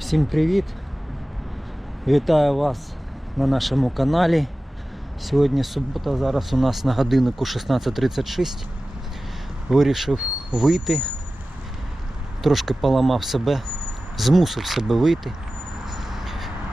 Всім привіт! Вітаю вас на нашому каналі. Сьогодні субота, зараз у нас на годиннику 16.36. Вирішив вийти, трошки поламав себе, змусив себе вийти,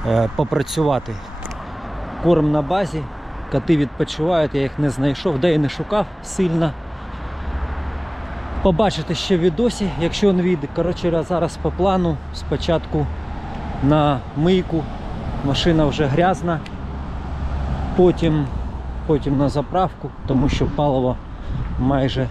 е, попрацювати. Корм на базі, коти відпочивають, я їх не знайшов, де і не шукав сильно. Побачите ще в відосі, якщо він вийде. Коротше, зараз по плану спочатку на мийку, машина вже грязна, потім, потім на заправку, тому що палива майже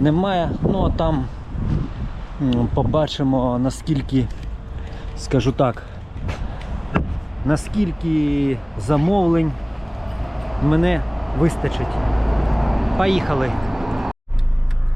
немає. Ну а там побачимо наскільки, скажу так, наскільки замовлень мене вистачить. Поїхали!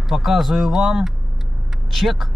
Показую вам чек.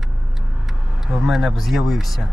В мене з'явився.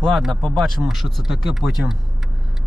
Ладно, побачимо, що це таке, потім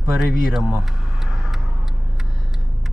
перевіримо.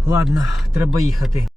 Ладно, треба їхати.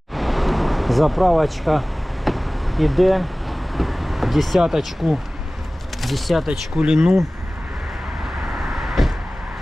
Заправочка іде. Десяточку. Десяточку ліну.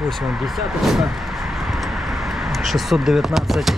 Ось вон десяточка. 619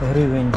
гривень.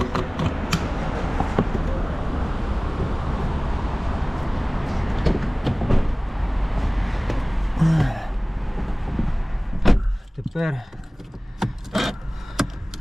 Тепер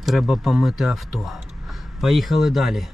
треба помити авто. Поїхали далі.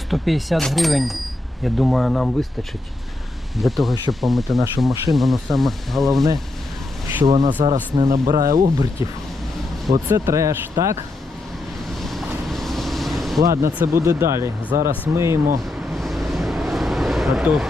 150 гривень, я думаю, нам вистачить для того, щоб помити нашу машину. Ну саме головне, що вона зараз не набирає обертів. Оце треш, так? Ладно, це буде далі. Зараз миємо. А то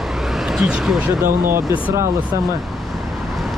птічки вже давно обісрали. Саме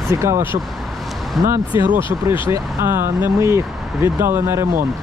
цікаво, щоб нам ці гроші прийшли, а не ми їх віддали на ремонт.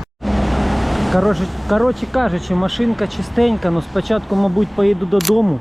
Коротше, коротше кажучи, машинка чистенька, ну спочатку, мабуть, поїду додому.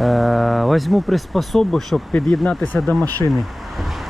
Е, Возьму приспособу, щоб під'єднатися до машини.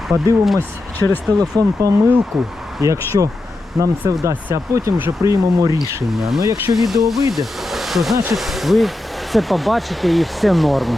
Подивимось через телефон помилку, якщо нам це вдасться, а потім вже приймемо рішення. Ну якщо відео вийде, то значить ви це побачите і все норм.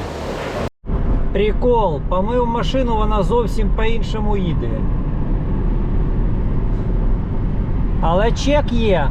Прикол, помив машину, вона зовсім по-іншому їде. Але чек є.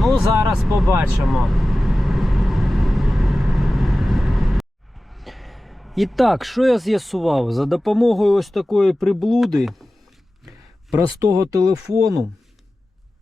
Ну, зараз побачимо. І так, що я з'ясував? За допомогою ось такої приблуди, простого телефону,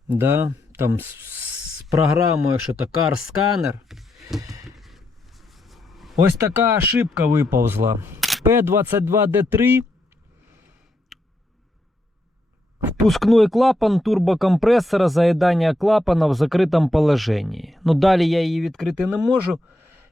да, там з, з програмою, що Car Scanner, Ось така ошибка виповзла. P22D3. Впускной клапан турбокомпресора, заїдання клапана в закритому положенні. Ну, далі я її відкрити не можу.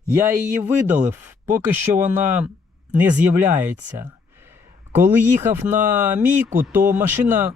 Я її видалив, поки що вона не з'являється. Коли їхав на мійку, то машина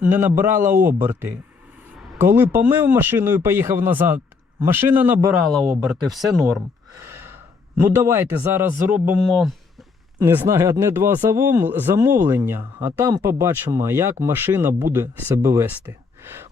не набирала оберти. Коли помив машину і поїхав назад, машина набирала оберти, все норм. Ну, давайте зараз зробимо, не знаю, одне-два замовлення, а там побачимо, як машина буде себе вести.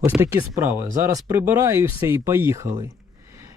Ось такі справи. Зараз прибираю все, і поїхали.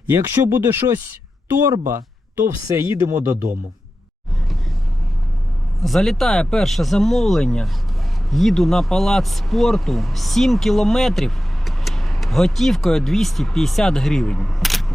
Якщо буде щось торба, то все, їдемо додому. Залітає перше замовлення. Їду на палац спорту 7 кілометрів. Готівкою 250 гривень.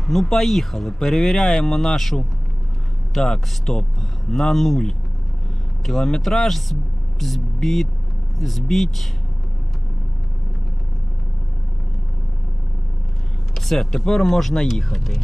Ну, поїхали. Перевіряємо нашу так, стоп. На нуль. Кілометраж з- збіт, збіть. Все, тепер можна їхати.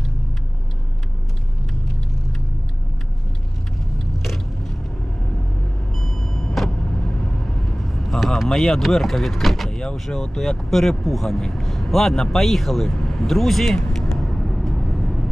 Ага, моя дверка відкрита. Я вже ото як перепуганий. Ладно, поїхали. Друзі,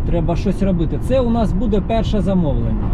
Треба щось робити. Це у нас буде перше замовлення.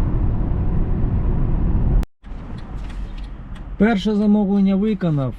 Перше замовлення виконав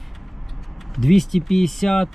250.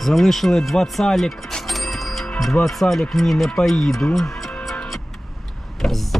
Залишили 2 цалік. 2 цалік ні, не поїду. Таксі?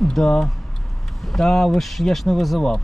Да. Та ви ж я ж не визивав.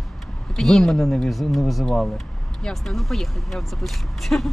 Ви мене не, виз- не визивали. Ясно, ну поїхали, я вам заплачу.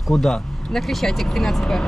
Куди? На Хрещатик 13Б.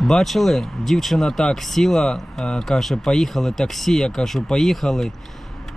Бачили? Дівчина так сіла, е, каже, поїхали таксі. Я кажу, поїхали.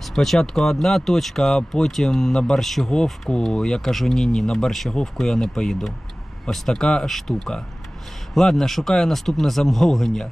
Спочатку одна точка, а потім на Борщаговку. Я кажу, ні-ні, на Борщаговку я не поїду. Ось така штука. Ладно, шукаю наступне замовлення.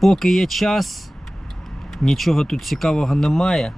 Поки є час, нічого тут цікавого немає.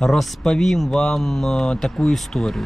Розповім вам е, таку історію.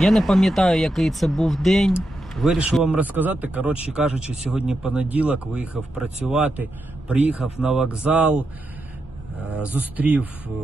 Я не пам'ятаю, який це був день. Вирішив вам розказати. Коротше кажучи, сьогодні понеділок виїхав працювати, приїхав на вокзал, е, зустрів е,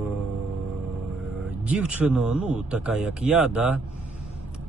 дівчину, ну, така як я, да.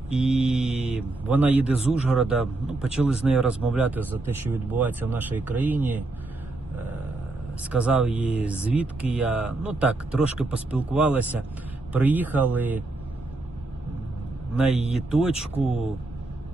І вона їде з Ужгорода. Ну, почали з нею розмовляти за те, що відбувається в нашій країні. Е, Сказав їй, звідки я. Ну так, трошки поспілкувалися. Приїхали на її точку.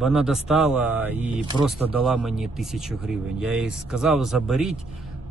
Вона достала і просто дала мені тисячу гривень. Я їй сказав, заберіть.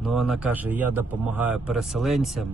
але вона каже, я допомагаю переселенцям.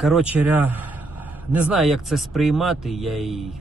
Коротше, ря, не знаю, як це сприймати. Я їй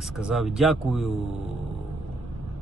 сказав дякую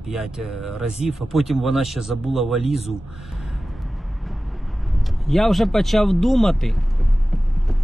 п'ять е, разів, а потім вона ще забула валізу. Я вже почав думати,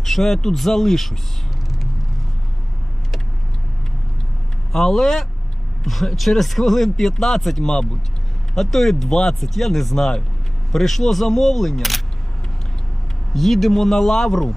що я тут залишусь. Але через хвилин 15, мабуть, а то і 20, я не знаю. Прийшло замовлення. Їдемо на лавру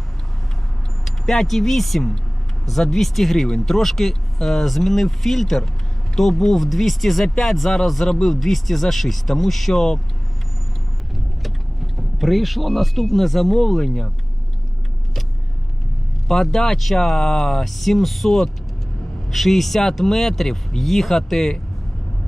5,8 за 200 гривень. Трошки е, змінив фільтр. То був 200 за 5, зараз зробив 200 за 6. Тому що прийшло наступне замовлення. Подача 760 метрів, їхати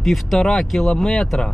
півтора кілометра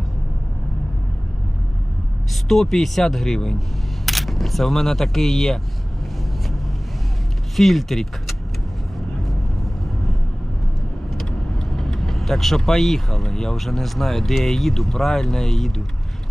150 гривень. Це в мене такий є фільтрик. Так що поїхали. Я вже не знаю, де я їду, правильно я їду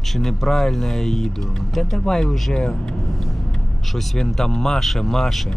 чи неправильно я їду. Та давай вже щось він там маше, маше.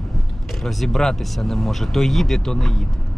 Розібратися не може. То їде, то не їде.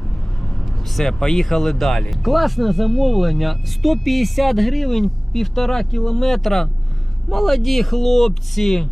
Все, поїхали далі. Класне замовлення. 150 гривень, півтора кілометра. Молоді хлопці,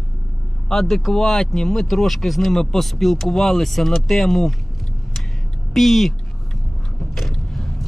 адекватні. Ми трошки з ними поспілкувалися на тему пі.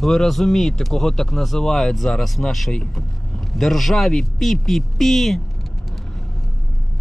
Ви розумієте, кого так називають зараз в нашій державі пі-пі-пі.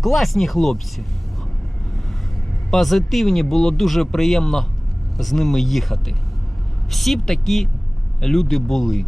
Класні хлопці. Позитивні, було дуже приємно з ними їхати. Всі б такі люди були.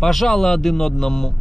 Пожали один одному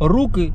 руки,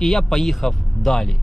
і я поїхав далі.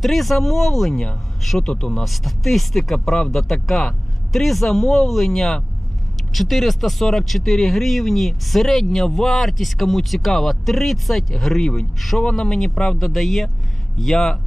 Три замовлення. Що тут у нас? Статистика, правда, така. Три замовлення. 444 гривні. Середня вартість, кому цікаво, 30 гривень. Що вона мені правда дає, я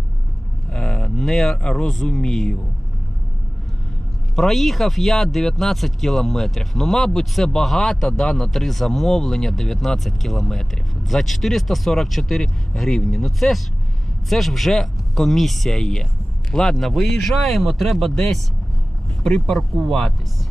е, не розумію. Проїхав я 19 кілометрів. Ну, мабуть, це багато да, на три замовлення 19 кілометрів. За 444 гривні. Ну це ж, це ж вже комісія є. Ладно, виїжджаємо, треба десь припаркуватись.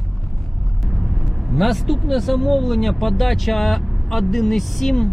Наступне замовлення подача 1,7.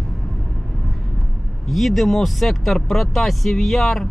Їдемо в сектор Протасів Яр.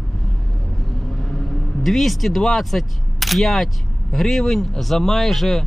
225 гривень за майже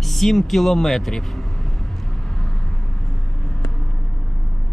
7 кілометрів.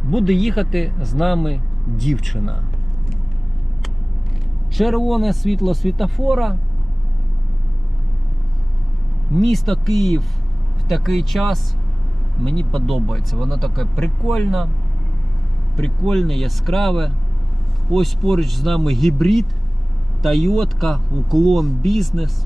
Буде їхати з нами дівчина. Червоне світло світофора. Місто Київ в такий час мені подобається. Воно таке прикольне, прикольне, яскраве. Ось поруч з нами гібрид, Тойотка, уклон бізнес.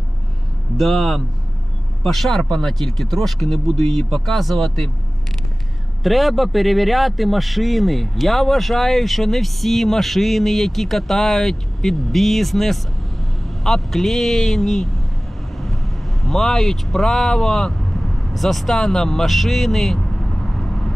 Да, пошарпана тільки трошки, не буду її показувати. Треба перевіряти машини. Я вважаю, що не всі машини, які катають під бізнес, обклеєні, мають право за станом машини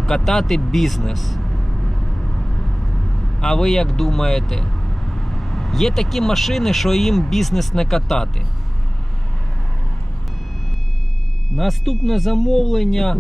катати бізнес. А ви як думаєте? Є такі машини, що їм бізнес не катати. Наступне замовлення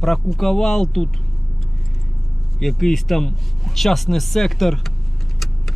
прокукував тут якийсь там частний сектор.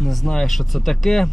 Не знаю, що це таке.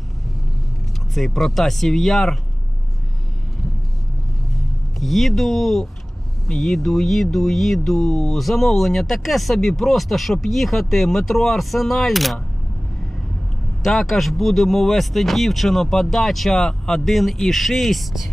Цей Протасів Яр. Їду, їду, їду, їду. Замовлення таке собі, просто щоб їхати метро Арсенальна. Також будемо вести дівчину, подача 1,6.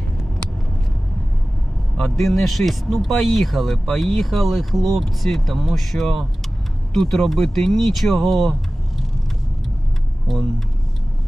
1,6. Ну, поїхали, поїхали, хлопці, тому що тут робити нічого. Он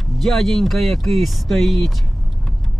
дяденька якийсь стоїть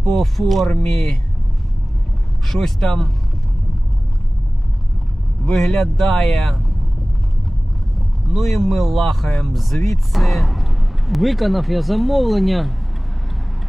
по формі. Щось там виглядає. Ну і ми лахаємо звідси. Виконав я замовлення.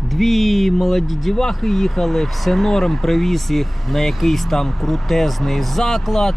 Дві молоді дівахи їхали, все норм, привіз їх на якийсь там крутезний заклад.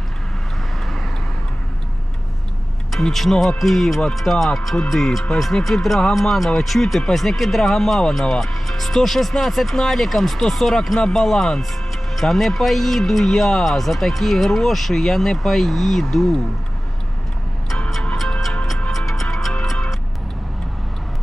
Нічного Києва. Так, куди? Пазняки Драгоманова. Чуєте, Пазняки Драгоманова. 116 наліком, 140 на баланс. Та не поїду я. За такі гроші я не поїду.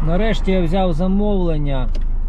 Нарешті я взяв замовлення.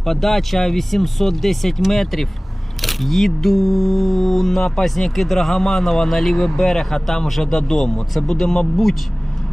Подача 810 метрів. Їду на Пазняки Драгоманова на лівий берег, а там вже додому. Це буде, мабуть,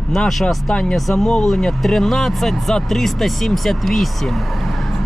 наше останнє замовлення 13 за 378.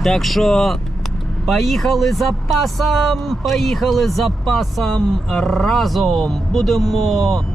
Так що поїхали за пасом, поїхали за пасом разом. Будемо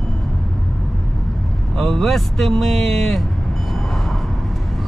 вести ми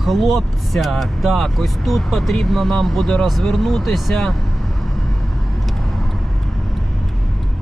хлопця. Так, ось тут потрібно нам буде розвернутися.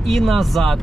І назад.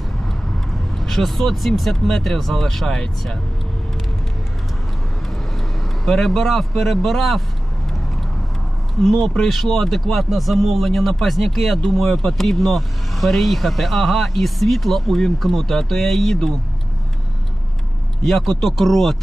670 метрів залишається. Перебирав, перебирав. Но прийшло адекватне замовлення на пазняки. Я думаю, потрібно переїхати. Ага, і світло увімкнути, а то я їду. Як ото крот.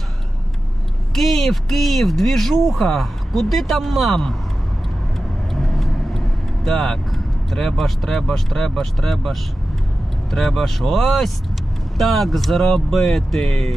Київ, Київ, двіжуха. Куди там нам? Так, треба ж, треба ж, треба ж, треба ж. Треба ж ось так зробити.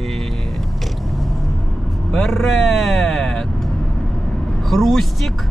Вперед. Хрустик.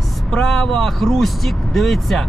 Справа хрустик. Дивіться.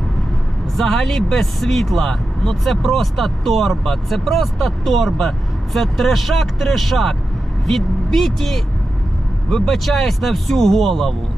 Взагалі без світла. Ну це просто торба. Це просто торба. Це трешак-трешак. Відбиті, вибачаюсь на всю голову.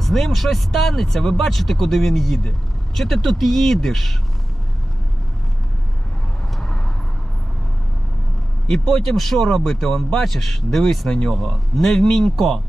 З ним щось станеться, ви бачите, куди він їде? Чи ти тут їдеш? І потім що робити? Он бачиш? Дивись на нього. Невмінько.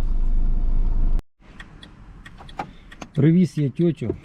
Привіз я тьотю.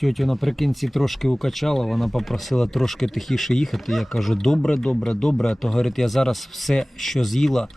Тьотю наприкінці трошки укачала, вона попросила трошки тихіше їхати. Я кажу, добре, добре, добре. А то говорить, я зараз все, що з'їла,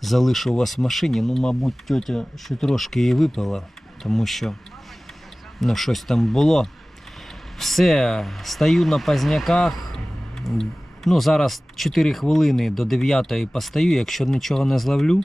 залишу у вас в машині. Ну, мабуть, тьотя ще трошки її випила, тому що ну, щось там було. Все, стою на пазняках. Ну, зараз 4 хвилини до 9 постаю. Якщо нічого не зловлю,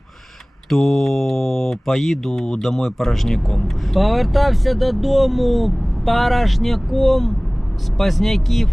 то поїду домой порожняком. Повертався додому порожняком з пазняків.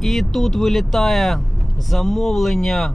І тут вилітає замовлення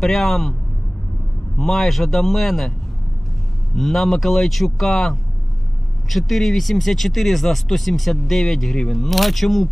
прям майже до мене на Миколайчука 4,84 за 179 гривень. Ну а чому б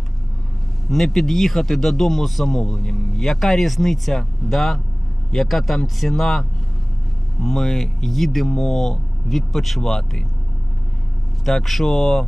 не під'їхати додому з замовленням? Яка різниця, да? яка там ціна? Ми їдемо відпочивати. Так що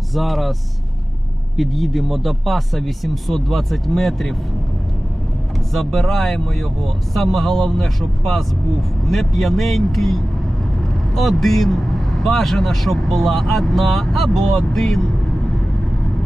зараз під'їдемо до паса 820 метрів. Забираємо його. Саме головне, щоб пас був не п'яненький. Один. Бажано, щоб була одна або один.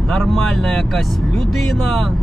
Нормальна якась людина.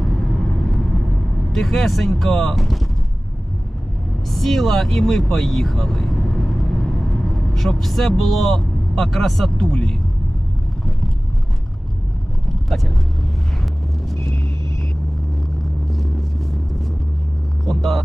Тихесенько сіла і ми поїхали. Щоб все було по красотулі. Катя. Honda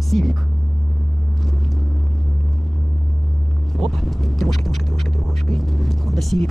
Civic. Оп, трошки, трошки, трошки, трошки. Honda Civic.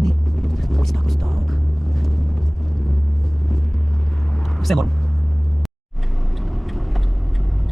Ми ось так, ось так. Все норм.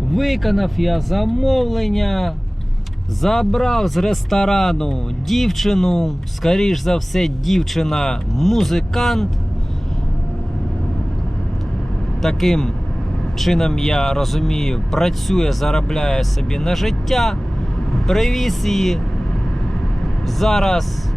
Виконав я замовлення. Забрав з ресторану дівчину, скоріш за все, дівчина музикант. Таким чином, я розумію, працює, заробляє собі на життя. Привіз її. Зараз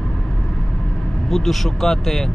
буду шукати,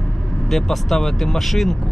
де поставити машинку.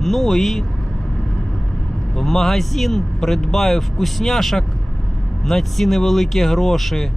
Ну і в магазин придбаю вкусняшок на ці невеликі гроші.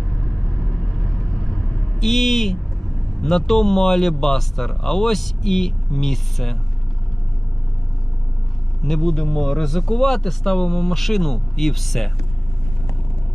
І на тому алібастер. А ось і місце. Не будемо ризикувати, ставимо машину і все.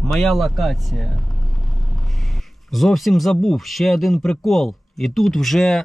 Моя локація. Зовсім забув ще один прикол. І тут вже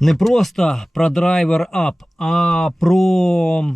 не просто про драйвер ап, а про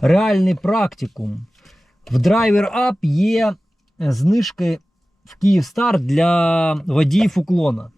реальний практикум. В драйвер ап є знижки в Київстар для водіїв уклона.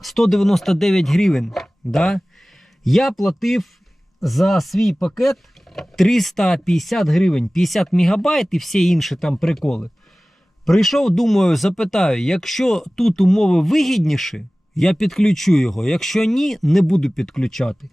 199 гривень. Да? Я платив за свій пакет 350 гривень, 50 мегабайт і всі інші там приколи. Прийшов, думаю, запитаю, якщо тут умови вигідніші, я підключу його. Якщо ні, не буду підключати.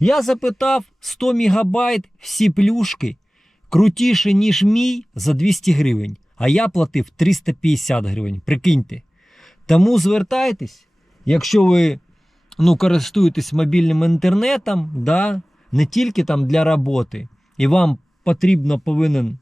Я запитав 100 мегабайт всі плюшки крутіше, ніж мій за 200 гривень. А я платив 350 гривень. Прикиньте. Тому звертайтесь, якщо ви ну, користуєтесь мобільним інтернетом, да, не тільки там для роботи, і вам потрібно повинен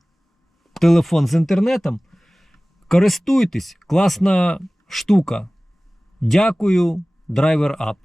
телефон з інтернетом. Користуйтесь, класна штука. Дякую, драйвер ап.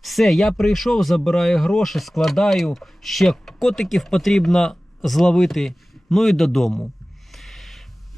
Все, я прийшов, забираю гроші, складаю. Ще котиків потрібно зловити. Ну і додому.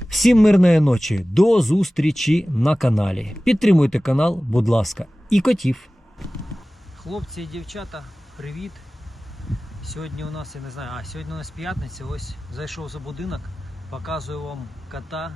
Всім мирної ночі. До зустрічі на каналі. Підтримуйте канал, будь ласка, і котів. Хлопці і дівчата, привіт. Сьогодні у нас, я не знаю, а сьогодні у нас п'ятниця. Ось зайшов за будинок, показую вам кота,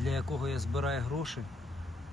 для якого я збираю гроші.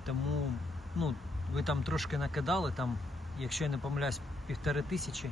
Тому, ну, ви там трошки накидали, там, якщо я не помиляюсь, півтори тисячі.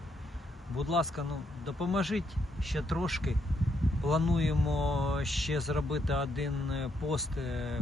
Будь ласка, ну допоможіть ще трошки. Плануємо ще зробити один е, пост е,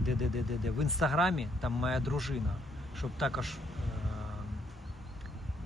де, де, де, де, де, в інстаграмі, там моя дружина, щоб також е,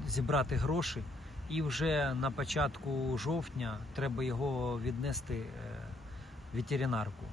зібрати гроші. І вже на початку жовтня треба його віднести е, ветеринарку.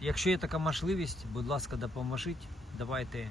Якщо є така можливість, будь ласка, допоможіть. Давайте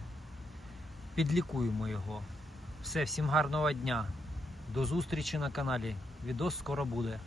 підлікуємо його. Все, всім гарного дня. До зустрічі на каналі. Відос скоро буде.